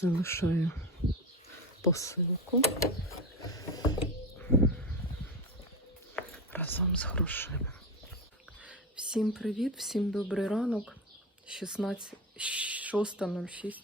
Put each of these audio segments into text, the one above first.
Залишаю посилку разом з грошима. Всім привіт, всім добрий ранок. 16, 6.06.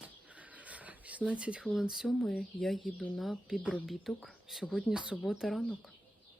16 хвилин сьомої я їду на підробіток. Сьогодні субота ранок.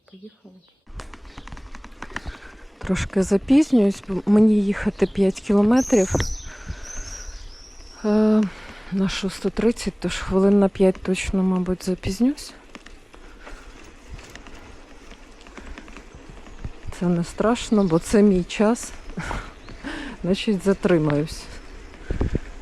Поїхала. Трошки запізнююсь, бо мені їхати 5 кілометрів. На 6.30, тож хвилин на 5 точно, мабуть, запізнюсь. Це не страшно, бо це мій час. Значить, затримаюсь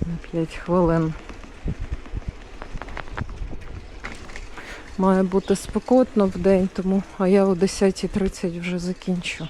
на 5 хвилин. Має бути спекотно в день, тому, а я о 10.30 вже закінчу.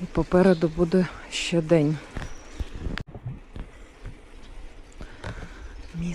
І попереду буде ще день.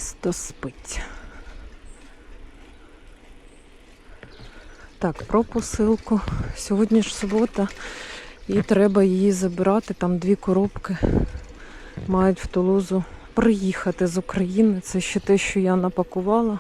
Місто спить. Так, про посилку. Сьогодні ж субота і треба її забирати. Там дві коробки мають в Тулузу приїхати з України. Це ще те, що я напакувала.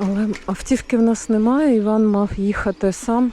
Але автівки в нас немає. Іван мав їхати сам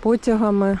потягами,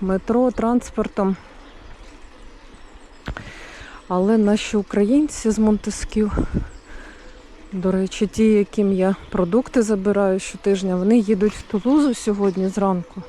метро, транспортом. Але наші українці з Монтесків, до речі, ті, яким я продукти забираю щотижня, вони їдуть в Тулузу сьогодні зранку.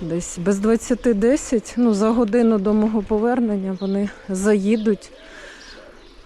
Десь без 20.10, ну за годину до мого повернення вони заїдуть.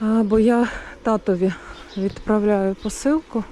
Бо я татові відправляю посилку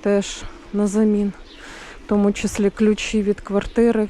теж на замін, в тому числі ключі від квартири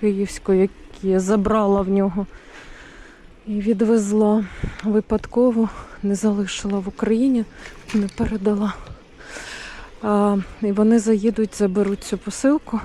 київської, я забрала в нього і відвезла випадково, не залишила в Україні, не передала. А, і вони заїдуть, заберуть цю посилку.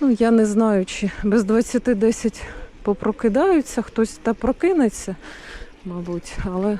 Ну, я не знаю, чи без 20.10 попрокидаються, хтось та прокинеться, мабуть, але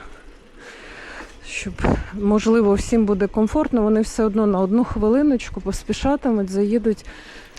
щоб можливо всім буде комфортно, вони все одно на одну хвилиночку поспішатимуть, заїдуть.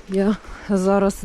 Я зараз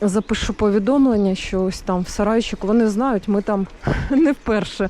запишу повідомлення, що ось там в сарайчику вони знають, ми там не вперше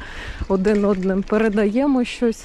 один одним передаємо щось.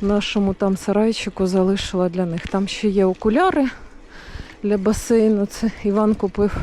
Нашому там сарайчику залишила для них. Там ще є окуляри для басейну. Це Іван купив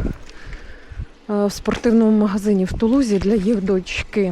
е, в спортивному магазині в Тулузі для їх дочки.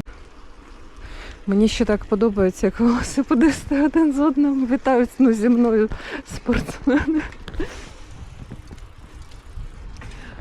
Мені ще так подобається, як велосипедисти один з одним вітають ну, зі мною спортсмени.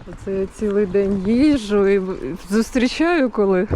Оце я цілий день їжджу і зустрічаю, коли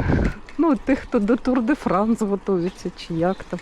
ну, тих, хто до Тур де Франс готується, чи як там,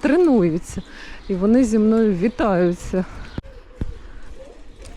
тренуються. І вони зі мною вітаються.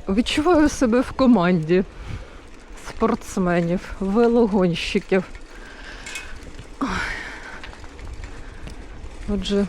Відчуваю себе в команді спортсменів, велогонщиків. Отже,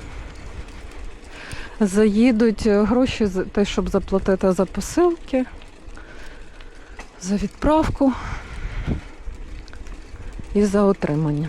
заїдуть гроші, те, щоб заплатити за посилки, за відправку і за отримання.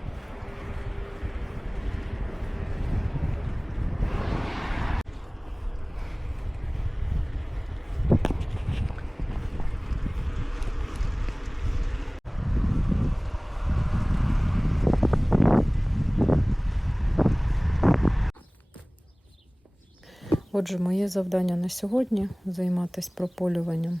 Отже, моє завдання на сьогодні займатися прополюванням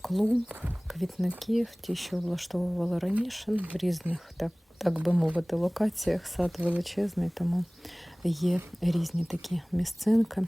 клумб, квітників, ті, що влаштовували раніше, в різних, так, так би мовити, локаціях. Сад величезний, тому є різні такі місцинки.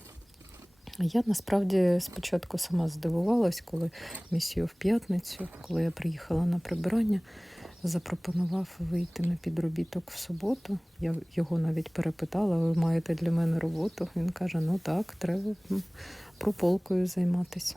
Я насправді спочатку сама здивувалась, коли місію в п'ятницю, коли я приїхала на прибирання, запропонував вийти на підробіток в суботу. Я його навіть перепитала, ви маєте для мене роботу? Він каже: ну так, треба прополкою займатися.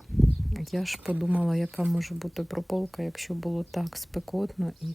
Я ж подумала, яка може бути прополка, якщо було так спекотно і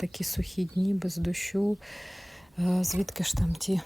такі сухі дні без дощу. Е, Звідки ж там ті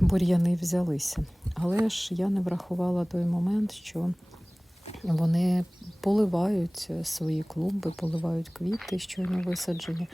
бур'яни взялися? Але ж я не врахувала той момент, що вони поливають е, свої клумби, поливають квіти, щойно висаджені.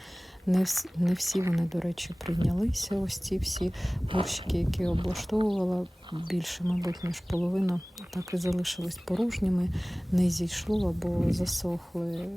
Не, вс- не всі вони, до речі, прийнялися. Ось ці всі горщики, які облаштовувала, більше, мабуть, ніж половина, так і залишились порожніми, не зійшло або засохли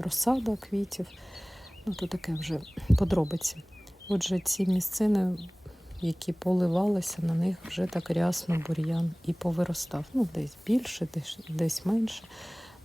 розсада квітів. Ну, то таке вже подробиці. Отже, ці місцини, які поливалися, на них вже так рясно бур'ян і повиростав. Ну, десь більше, десь, десь менше.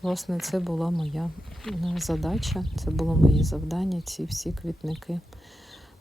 Власне, це була моя е, задача, це було моє завдання, ці всі квітники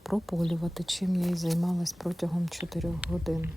прополювати, чим я і займалась протягом 4 годин.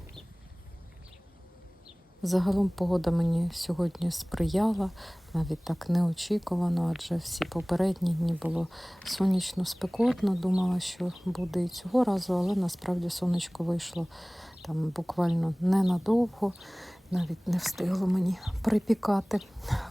Загалом погода мені сьогодні сприяла, навіть так неочікувано, адже всі попередні дні було сонячно спекотно. Думала, що буде і цього разу, але насправді сонечко вийшло там буквально ненадовго. Навіть не встигло мені припікати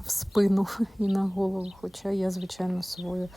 в спину і на голову. Хоча я, звичайно, свою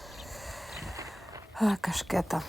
е, кашкета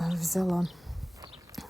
е, взяла.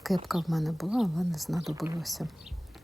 Кепка в мене була, але не знадобилося.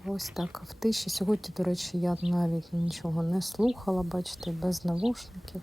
Ось так в тиші. Сьогодні, до речі, я навіть нічого не слухала, бачите, без навушників.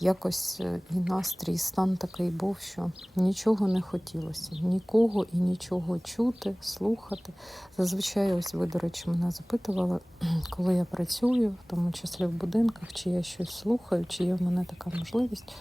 Якось е, і настрій, і стан такий був, що нічого не хотілося, нікого і нічого чути, слухати. Зазвичай, ось ви, до речі, мене запитували, коли я працюю, в тому числі в будинках, чи я щось слухаю, чи є в мене така можливість.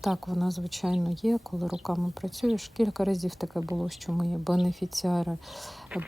Так, вона, звичайно, є, коли руками працюєш. Кілька разів таке було, що мої бенефіціари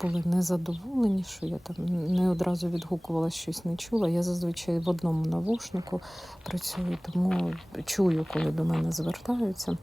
були незадоволені, що я там не одразу відгукувала щось не чула. Я зазвичай в одному навушнику працюю, тому чую, коли до мене звертаються.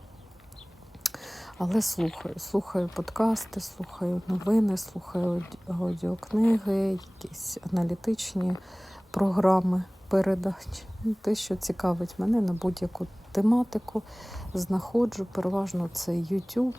Але слухаю, слухаю подкасти, слухаю новини, слухаю ауді- аудіокниги, якісь аналітичні програми передач. Те, що цікавить мене на будь-яку тематику, знаходжу. Переважно це YouTube,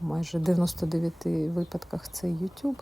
майже в 99 випадках це YouTube.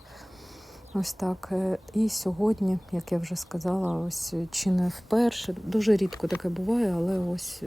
Ось так. Е, І сьогодні, як я вже сказала, ось чи не вперше, дуже рідко таке буває, але ось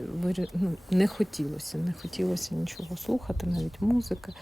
ну, не хотілося, не хотілося нічого слухати, навіть музики.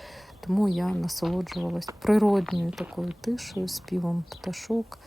Тому я насолоджувалась природньою такою тишею, співом пташок,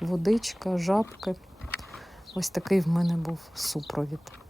водичка, жабки. Ось такий в мене був супровід.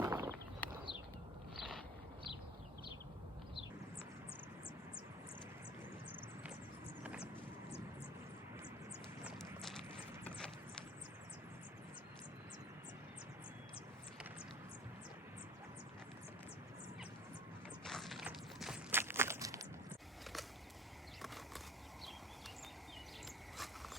Thank you.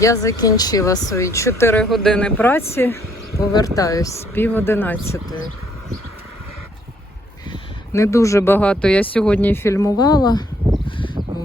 Я закінчила свої 4 години праці, повертаюсь з пів одинадцятої. Не дуже багато я сьогодні фільмувала.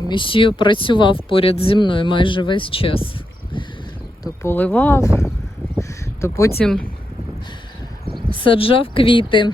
Місію працював поряд зі мною майже весь час. То поливав, то потім саджав квіти.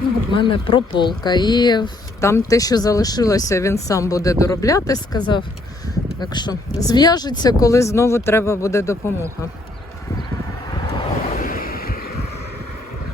Ну, в мене прополка. І там те, що залишилося, він сам буде доробляти, сказав. Так що зв'яжеться, коли знову треба буде допомога.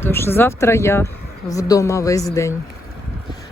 Тож завтра я вдома весь день.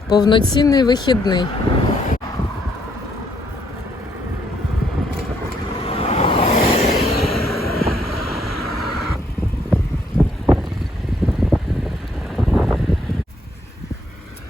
Повноцінний вихідний.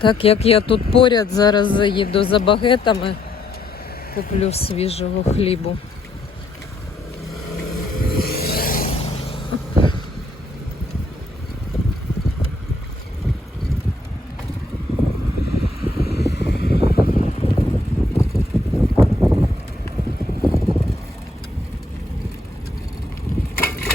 Так як я тут поряд, зараз заїду за багетами, куплю свіжого хлібу.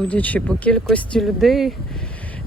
Судячи по кількості людей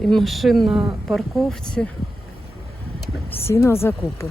і машин на парковці, всі на закупи.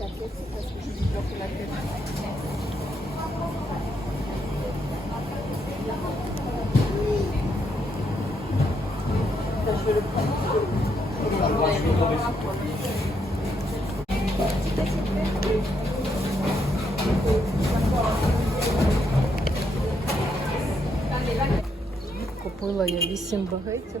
Купила я 8 багетів.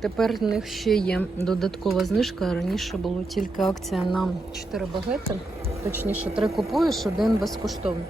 Тепер в них ще є додаткова знижка. Раніше було тільки акція на 4 багети. Точніше, 3 купуєш, один безкоштовно.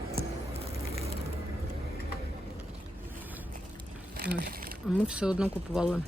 А ми все одно купували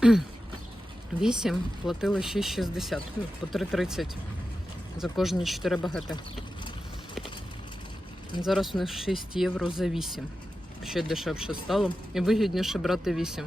8, платили 6,60, ну, по 3,30 за кожні 4 багети. Зараз у них 6 євро за 8 ще дешевше стало. І вигідніше брати 8.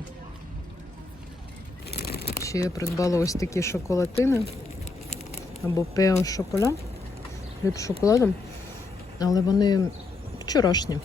Ще я придбала ось такі шоколатини. Або пео шоколя. Хліб з шоколадом. Але вони вчорашні.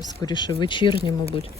Скоріше вечірні, мабуть.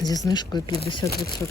Зі знижкою 50%.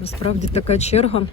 Насправді така черга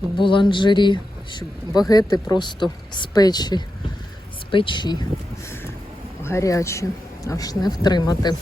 в буланжері, щоб багети просто з печі, з печі гарячі, аж не втримати.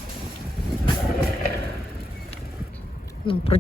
Ну, про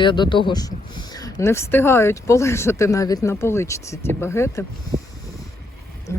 я до того, що не встигають полежати навіть на поличці ті багети.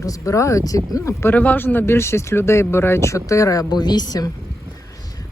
Розбирають і ну, переважна більшість людей бере 4 або 8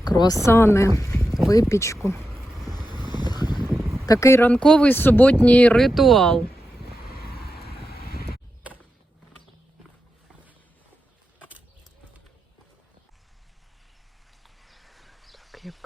круасани, випічку. Такий ранковий суботній ритуал.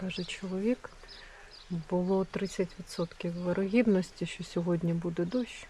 Каже чоловік, було 30% вирогідності, що сьогодні буде дощ.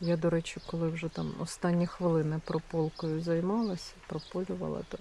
Я, до речі, коли вже там останні хвилини прополкою займалася, прополювала, то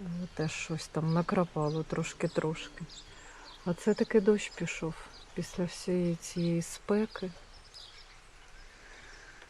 е, теж щось там накрапало трошки-трошки. А це таки дощ пішов після всієї цієї спеки.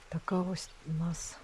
Така ось у нас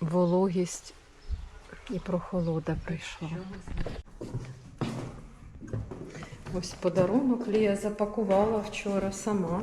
вологість і прохолода прийшла. Ось подарунок Лія запакувала вчора сама.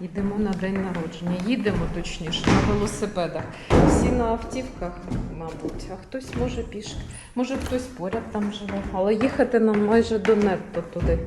Йдемо на день народження. Їдемо точніше на велосипедах. Всі на автівках, мабуть, а хтось може пішки. Може хтось поряд там живе. Але їхати нам майже до нетто туди.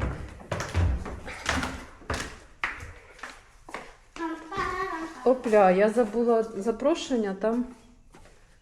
Опля, я забула запрошення, там,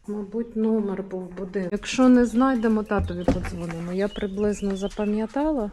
мабуть, номер був будинок. Якщо не знайдемо, татові подзвонимо. Я приблизно запам'ятала.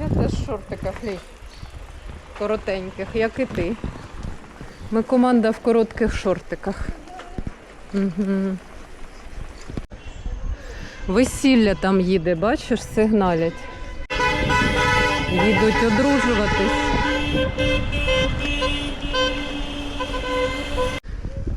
Я теж в шортиках. Коротеньких, як і ти. Ми команда в коротких шортиках. Угу. Весілля там їде, бачиш, сигналять. Їдуть одружуватись.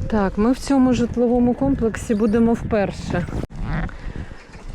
Так, ми в цьому житловому комплексі будемо вперше.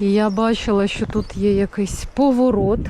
І я бачила, що тут є якийсь поворот.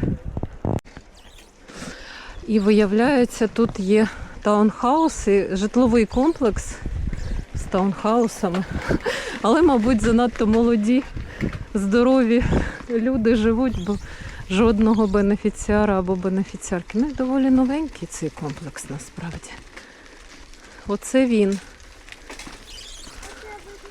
І виявляється, тут є таунхаус і житловий комплекс з таунхаусами. Але, мабуть, занадто молоді, здорові люди живуть, бо жодного бенефіціара або бенефіціарки. Ну, доволі новенький цей комплекс насправді. Оце він.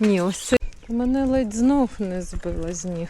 Ні, ось це. Мене ледь знов не збила з ніг.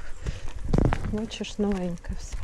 Бачиш, новеньке все.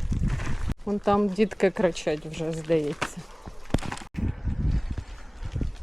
Вон там дітки кричать вже, здається.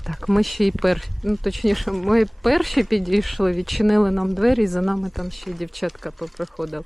Так, ми ще й перші, ну точніше, ми перші підійшли, відчинили нам двері, і за нами там ще дівчатка поприходила.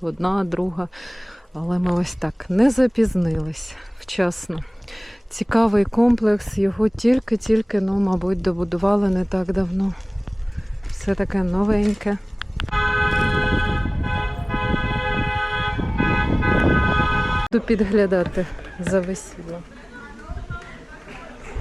Одна, друга. Але ми ось так не запізнились вчасно. Цікавий комплекс, його тільки-тільки, ну, мабуть, добудували не так давно. Все таке новеньке. Буду підглядати за весіллям.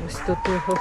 Ось тут його.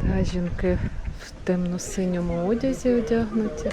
Та жінки в темно-синьому одязі одягнуті.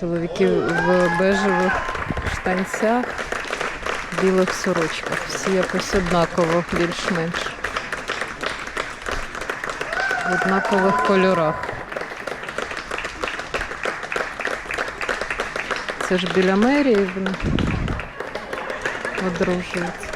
Чоловіки в бежевих штанцях, білих сорочках. Всі якось однаково, більш-менш. В однакових кольорах. Це ж біля мерії вони одружуються.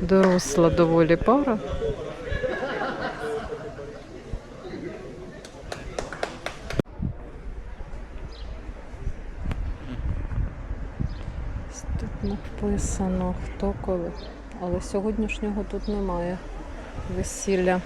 Доросла доволі пара. Ось Тут написано хто коли. Але сьогоднішнього тут немає весілля.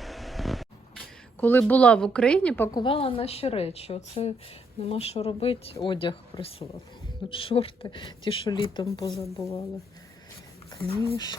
Коли була в Україні, пакувала наші речі. Оце нема що робити, одяг прислав. От шорти, ті, що літом позабували. Книжки.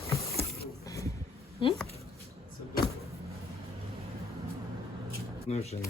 Ну, вже не.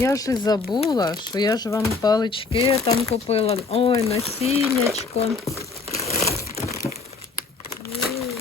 Я ж і забула, що я ж вам палички там купила. Ой, насіннячко.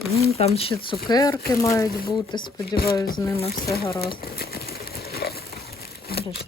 М, Там ще цукерки мають бути, сподіваюся, з ними все гаразд.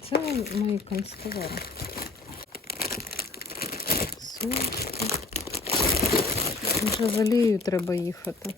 Це мої канцтовари. Вже в Алію треба їхати.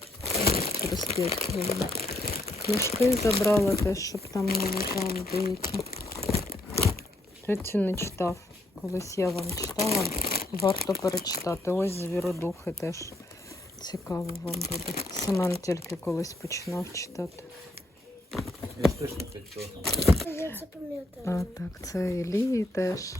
Через 5 хвилин. Книжки забрала теж, щоб там не лежали деякі. Третю не читав. Колись я вам читала. Варто перечитати. Ось звіродухи теж цікаво вам буде. Семен тільки колись починав читати. Я ж точно. Я це пам'ятаю. А так, це Ілії теж.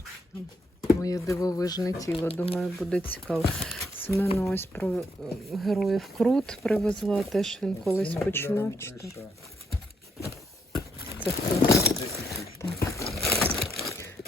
Моє дивовижне тіло. Думаю, буде цікаво. Семену ось про е, героїв Крут привезла. Теж він колись починав читати. Це хто?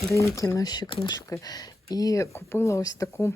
деякі наші книжки. І купила ось таку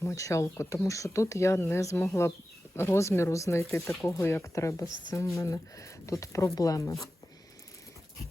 мочалку, тому що тут я не змогла розміру знайти такого, як треба. З цим в мене тут проблеми.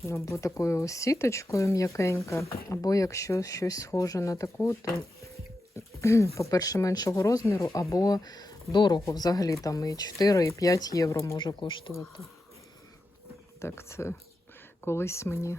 Або такою сіточкою м'якенька, або якщо щось схоже на таку, то, по-перше, меншого розміру, або дорого взагалі там і 4, і 5 євро може коштувати. Так, це колись мені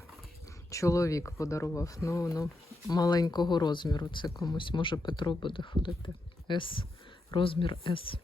чоловік подарував. Ну, ну, маленького розміру. Це комусь, може, Петро буде ходити. С. Розмір С.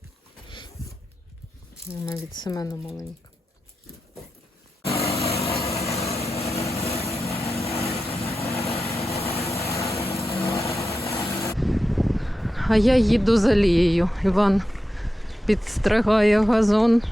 Навіть Семену маленька. А я їду за Лією. Іван підстригає газон.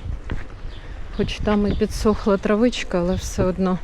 Хоч там і підсохла травичка, але все одно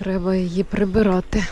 треба її прибирати.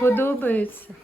Тобі подобається?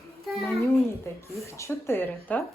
Манюні такі. Їх чотири, так?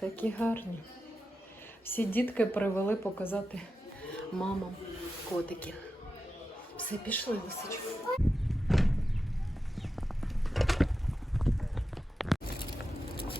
Такі гарні. Всі дітки привели показати мамам котиків. Все, пішли, лисичку.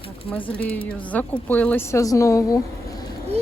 Так, ми з Лією закупилися знову.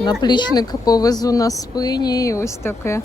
Наплічник повезу на спині і ось таке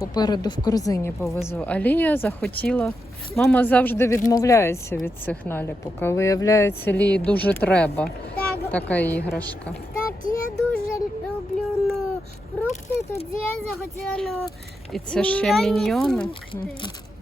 попереду в корзині повезу. А Лія захотіла. Мама завжди відмовляється від цих наліпок, а виявляється, Лії дуже треба Так, така іграшка. так, я дуже люблю ну, фрукти, тоді я захотіла ну, І це ще міньйони. фрукти.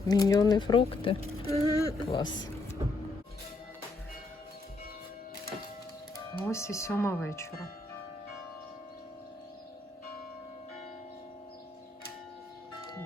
Міньйони фрукти. Мгм. Клас. Ось і сьома вечора.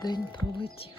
День пролетів.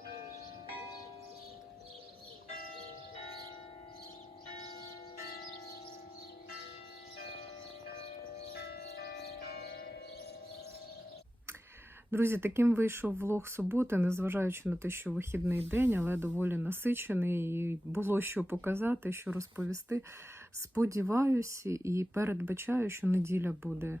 Друзі, таким вийшов влог суботи, незважаючи на те, що вихідний день, але доволі насичений. І було що показати, що розповісти. Сподіваюся і передбачаю, що неділя буде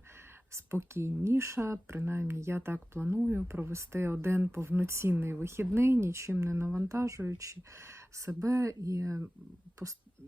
спокійніша. Принаймні, я так планую провести один повноцінний вихідний, нічим не навантажуючи себе і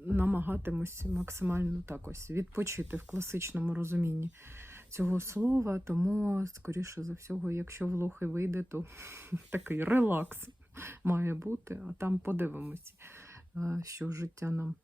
намагатимусь максимально так ось відпочити в класичному розумінні цього слова. Тому, скоріше за всього, якщо влог і вийде, то такий релакс має бути, а там подивимось, е, що життя нам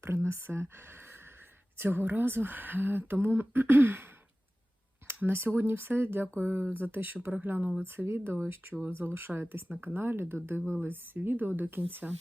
принесе цього разу. Е, Тому на сьогодні все. Дякую за те, що переглянули це відео, що залишаєтесь на каналі, додивились відео до кінця.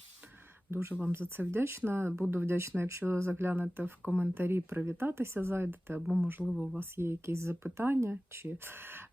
Дуже вам за це вдячна. Буду вдячна, якщо заглянете в коментарі, привітатися, зайдете, або, можливо, у вас є якісь запитання чи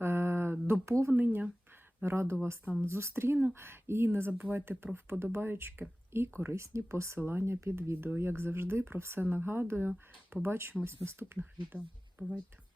е, доповнення. Раду вас там зустріну. І не забувайте про вподобаєчки і корисні посилання під відео. Як завжди, про все нагадую. Побачимось в наступних відео. Бувайте!